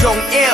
종일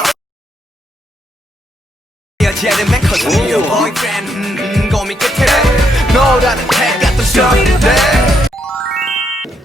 맨 커서 your boyfriend 음, 음, 고민 끝에 너라는 해 같은 story인데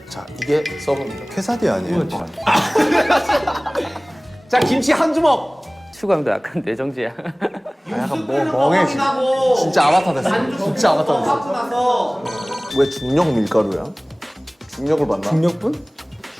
자 이게 서브입니다. 퀘사디 아니에요? 자 김치 한 주먹. 추감도 약간 내정지야. 아, 약간 뭐 멍해 지금. 진짜 아바타 됐어. 진짜 아바타 됐어. 왜 중력 밀가루야? 중력을 만나? 중력분?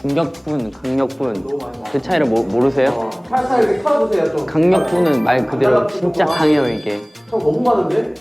중력분, 강력분 그 차이를 모, 모르세요? 살살 이렇게 털어주세요 좀. 강력분은 말 그대로 진짜 강해요 이게. 형 너무 많은데?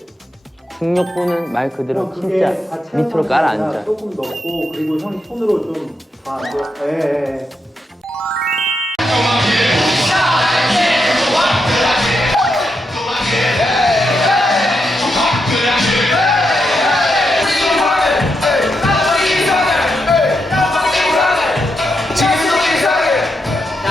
중력분은 말 그대로 진짜 밑으로 깔아 앉아. 조금 넣고 그리고 형 손으로 좀다 예, 예.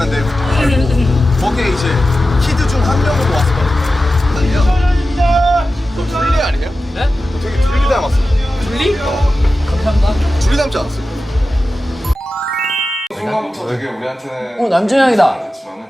하는데 거기에 이제 키드 중 한 명으로 왔었거든요. 너 둘리 아니에요? 네? 너 되게 둘리 닮았어. 둘리? 어. 감사합니다. 둘리 닮지 않았어요? 생각부터 되게 우리한테는 어 남준형이다.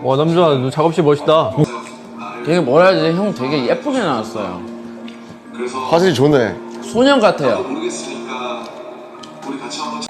와 남준아 너 작업실 멋있다 되게 뭐라 해야 되지? 형 되게 예쁘게 나왔어요. 화질 좋네. 소년 같아요. 모르겠으니까 우리 같이 한번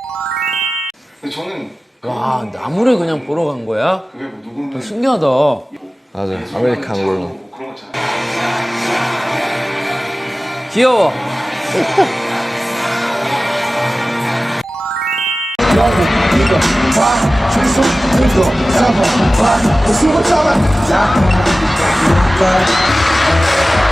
근데 저는 와 나무를 그냥 보러 간 거야? 그게 뭐 누군데 신기하다. 맞아. 아메리칸 롤. 뭐 그런 거 잘. 귀여워.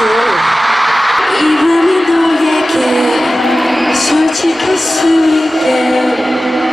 이 밤이 너에게 솔직할 수 있게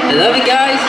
I love you guys.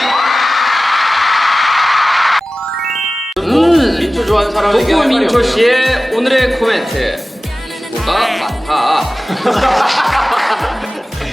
음, 민초 좋아하는 사람에게 덕후 민초 씨의 오늘의 코멘트. 뭐가 많다.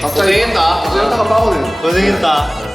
갑자기 고생했다. 고생했다. 고생했다.